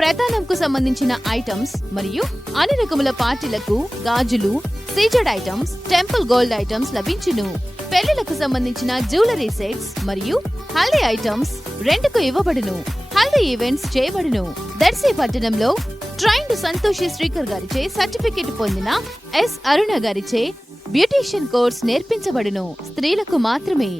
ప్రధానంకు సంబంధించిన ఐటమ్స్ మరియు అన్ని రకముల పార్టీలకు గాజులు CZ items temple gold items లభించును. పెళ్ళిలకు సంబంధించిన జ్యువెలరీ సెట్స్ మరియు హల్దీ ఐటమ్స్ రెంట్కు ఇవ్వబడును. హల్దీ ఈవెంట్స్ చేయబడును. దర్శి పట్టణంలో ట్రైన్డ్ సంతోషి శ్రీకర్ గారిచే సర్టిఫికెట్ పొందిన ఎస్ అరుణ గారిచే బ్యూటీషియన్ కోర్స్ నేర్పించబడును. స్త్రీలకు మాత్రమే.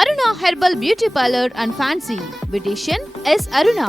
Aruna herbal beauty parlour and fancy beautician S Aruna.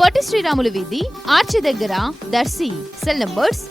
Potti Sriramulu వీధి ఆర్చి దగ్గర Darsi cell numbers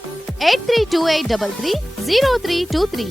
eight three two eight double three zero three two three.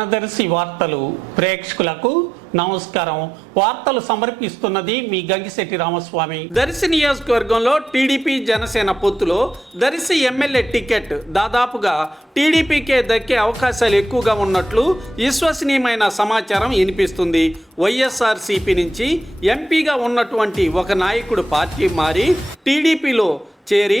మన దర్శి వార్తలు ప్రేక్షకులకు నమస్కారం. వార్తలు సమర్పిస్తున్నది మీ గంగిశెట్టి రామస్వామి. దర్శి నియోజకవర్గంలో టీడీపీ జనసేన పొత్తులో దర్శి ఎమ్మెల్యే టికెట్ దాదాపుగా టీడీపీకే దక్కే అవకాశాలు ఎక్కువగా ఉన్నట్లు విశ్వసనీయమైన సమాచారం వినిపిస్తుంది. వైఎస్ఆర్సీపీ నుంచి ఎంపీగా ఉన్నటువంటి ఒక నాయకుడు పార్టీ మారి టీడీపీలో చేరి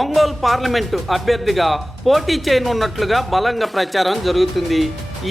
ఒంగోలు పార్లమెంటు అభ్యర్థిగా పోటీ చేయనున్నట్లుగా బలంగా ప్రచారం జరుగుతుంది.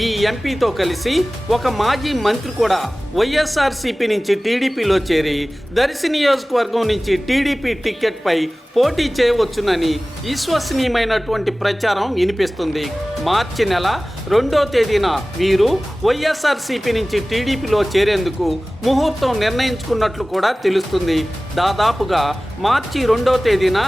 ఈ ఎంపీతో కలిసి ఒక మాజీ మంత్రి కూడా వైఎస్ఆర్సీపీ నుంచి టీడీపీలో చేరి దర్శి నియోజకవర్గం నుంచి టీడీపీ టికెట్పై పోటీ చేయవచ్చునని విశ్వసనీయమైనటువంటి ప్రచారం వినిపిస్తుంది. మార్చి నెల రెండో తేదీన వీరు వైఎస్ఆర్సీపీ నుంచి టీడీపీలో చేరేందుకు ముహూర్తం నిర్ణయించుకున్నట్లు కూడా తెలుస్తుంది. దాదాపుగా మార్చి రెండో తేదీన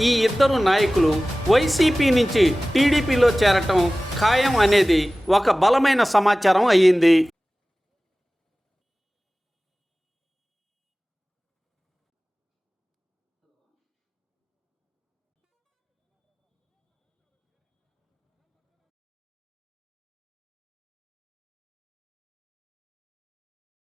ఈ ఇద్దరు నాయకులు వైసీపీ నుంచి టీడీపీలో చేరటం ఖాయం అనేది ఒక బలమైన సమాచారం అయ్యింది.